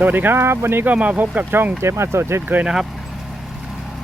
สวัสดีครับ วันนี้ก็มาพบกับช่องเจมอัดสดเช่นเคยนะครับ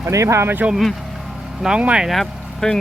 วันนี้พามาชมน้องใหม่นะครับเพิ่ง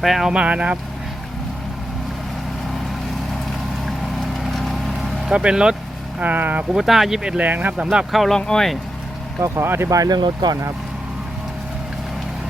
ไปเอามานะครับ ก็เป็นรถอ่าคูต้า21แรงนะครับสำหรับเข้าร่องอ้อย ก็ขออธิบายเรื่องรถก่อนนะครับ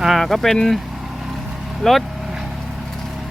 อ่าก็เป็นรถ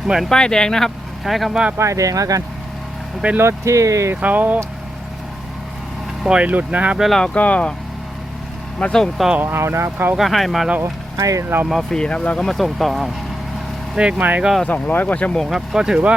เหมือนป้ายแดงนะครับ ใช้คำว่าป้ายแดงแล้วกัน มันเป็นรถที่เขา ปล่อยหลุดนะครับ แล้วเราก็มาส่งต่อเอานะครับเขาก็ให้มาเราให้เรามาฟรีครับเราก็มาส่งต่อเอาเลขไม้ก็ 200 กว่าชั่วโมงครับ ก็ถือว่า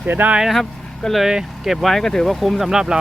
เสียดายนะครับ ก็เลยเก็บไว้ก็ถือว่าคุ้มสำหรับเรา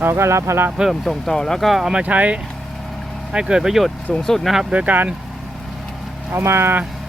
เราก็รับภาระเพิ่มส่งต่อ แล้วก็เอามาใช้ให้เกิดประโยชน์สูงสุดนะครับ โดยการเอามา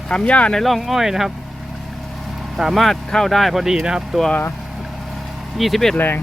ทำหญ้าในร่องอ้อยนะครับ สามารถเข้าได้พอดีนะครับตัว 21 แรง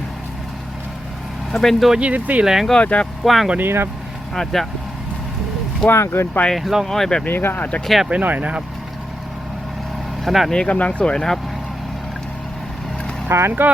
ถ้าเป็นตัว 24แรงก็จะกว้างกว่านี้นะครับ อาจจะกว้างเกินไปร่องอ้อยแบบนี้ก็อาจจะแคบไปหน่อยนะครับ ขนาดนี้กำลังสวยนะครับ ฐานก็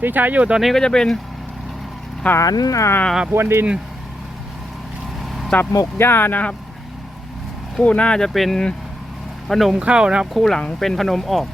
ที่ใช้อยู่ตอนนี้ก็จะเป็นฐานอ่าพรวนดินสับหมกหญ้านะครับ คู่หน้าจะเป็นพนมเข้านะครับ คู่หลังเป็นพนมออก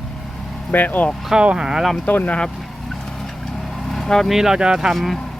แบะออกเข้าหาลำต้นนะครับ รอบนี้เราจะท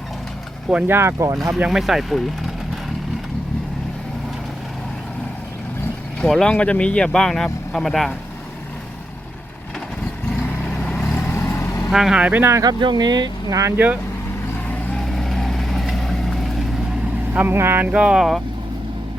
ำพรวนหญ้าก่อนครับ ยังไม่ใส่ปุ๋ย หัวร่องก็จะมีเหยียบบ้างนะครับ ธรรมดา ห่างหายไปนานครับช่วงนี้งานเยอะทำงานก็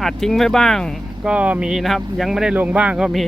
อัดทิ้งไว้บ้าง ก็มีนะครับ ยังไม่ได้ลงบ้างก็มี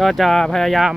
ก็จะพยายาม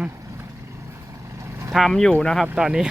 ทำอยู่นะครับ ตอนนี้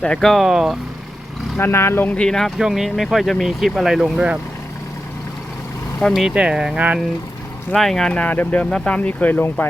แต่ก็นานๆลงทีนะครับ ช่วงนี้ไม่ค่อยจะมีคลิปอะไรลงด้วยครับ ก็มีแต่งานไล่งานนาเดิมๆตามที่เคยลงไป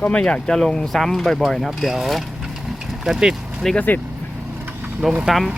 ก็ไม่อยากจะลงซ้ำบ่อยๆนะครับ เดี๋ยวจะติดลิขสิทธิ์ลงซ้ำ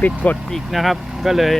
ปิดกฎอีกนะครับ ก็เลย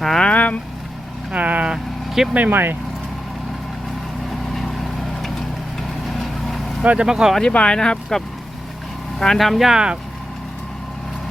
หาาคลิปใหม่ๆ ก็จะมาขออธิบายนะครับกับการทำหญ้า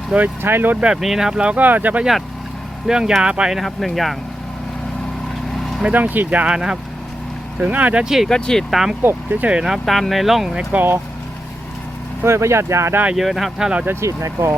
โดยใช้รถแบบนี้นะครับ เราก็จะประหยัดเรื่องยาไปนะครับหนึ่งอย่าง ไม่ต้องฉีดยานะครับ ถึงอาจจะฉีดก็ฉีดตามกกเฉยๆนะครับ ตามในร่องในกอเพื่อประหยัดยาได้เยอะนะครับ ถ้าเราจะฉีดในกอ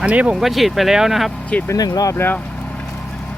อันนี้ผมก็ฉีดไปแล้วนะครับ ฉีดไปหนึ่งรอบแล้ว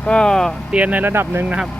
ก็เตียนในระดับหนึ่งนะครับ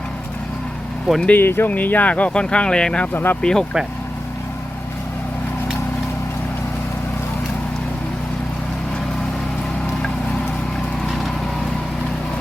ผลดีช่วงนี้หญ้าก็ค่อนข้างแรงนะครับสำหรับปี 68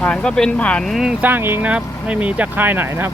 ผ่านก็เป็นผ่านสร้างเองนะครับ ไม่มีจากค่ายไหนนะครับ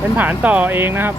เป็นผ่านต่อเองนะครับ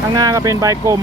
ข้างหน้าก็เป็นใบกลม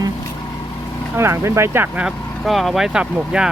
ข้างหลังเป็นใบจักรนะครับ ก็เอาไว้สับหมกหญ้า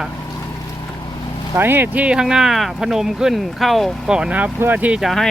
สาเหตุที่ข้างหน้าพนมขึ้นเข้าก่อนนะครับ เพื่อที่จะให้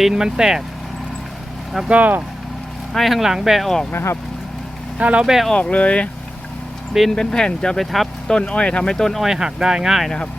ดินมันแตก แล้วก็ให้ข้างหลังแบะออกนะครับ ถ้าเราแบะออกเลย ดินเป็นแผ่นจะไปทับต้นอ้อยทำให้ต้นอ้อยหักได้ง่ายนะครับ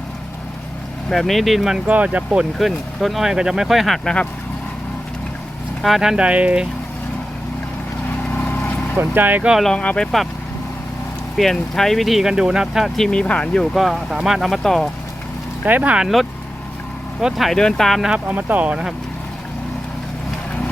แบบนี้ดินมันก็จะป่นขึ้น ต้นอ้อยก็จะไม่ค่อยหักนะครับ ถ้าท่านใด สนใจก็ลองเอาไปปรับ เปลี่ยนใช้วิธีกันดูนะครับ ถ้าที่มีผ่านอยู่ก็สามารถเอามาต่อ ใช้ผ่านรถรถไถเดินตามนะครับ เอามาต่อนะครับ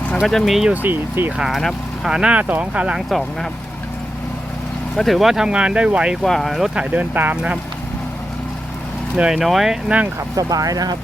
มันก็จะมีอยู่สี่สี่ขานะครับ ขาหน้าสองขาหลังสองนะครับ ก็ถือว่าทำงานได้ไวกว่ารถไถเดินตามนะครับ เหนื่อยน้อยนั่งขับสบายนะครับ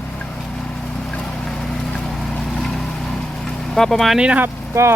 ก็ประมาณนี้นะครับ ก็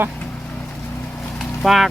ฝาก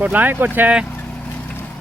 กดไลค์กดแชร์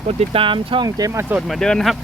กดติดตามช่องเจมส์อสดเหมือนเดิมนะครับ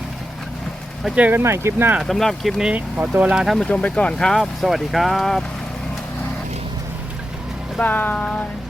มาเจอกันใหม่คลิปหน้าสำหรับคลิปนี้ ขอตัวลาท่านผู้ชมไปก่อนครับ สวัสดีครับ บ๊ายบาย